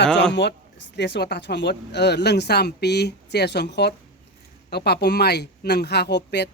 าจอมมดเรียกว่าตาจอมมดเออเรื่องสามปีเจียสวนคดเอาปลาปมใหม่หนึ่งคาโคเป็ด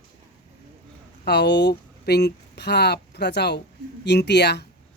เอาเป็นภาพพระเจ้ายิงเตีย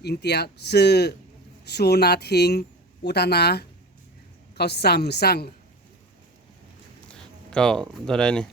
ยิงเตียชื่อชูนาทิงอุตานาเขาซ้ำสั่งก็ตัวใดนี่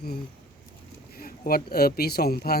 อืมวัดเออปี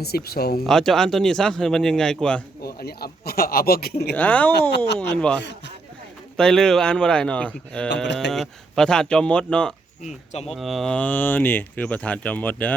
2012เอาเจ้าอันตัวนี้ซะมันยังไงกว่าโอ้อันนี้อับอับบ่กิงเอ้าอันบ่ ไตลืออ่านบ่ได้เนาะเอออ่านบ่ได้ประธานจอมมดเนาะอืมจอมมดเออนี่คือประธานจอมมดเด้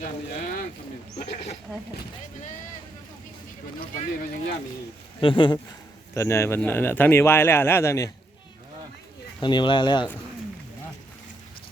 อย่านนี่ยังทำนี่คนนอกคนนี้เรายังย่านนี่ตอนใหญ่เพิ่นเนี่ยทางนี้ไหวแล้วแล้วทางนี้ทางนี้ไหวแล้ว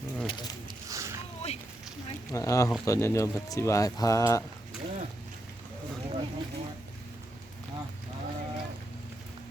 อืมอ้าวตอนนี้โยมเพิ่นสิไหว้พระ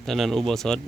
ถนนอุโบสถ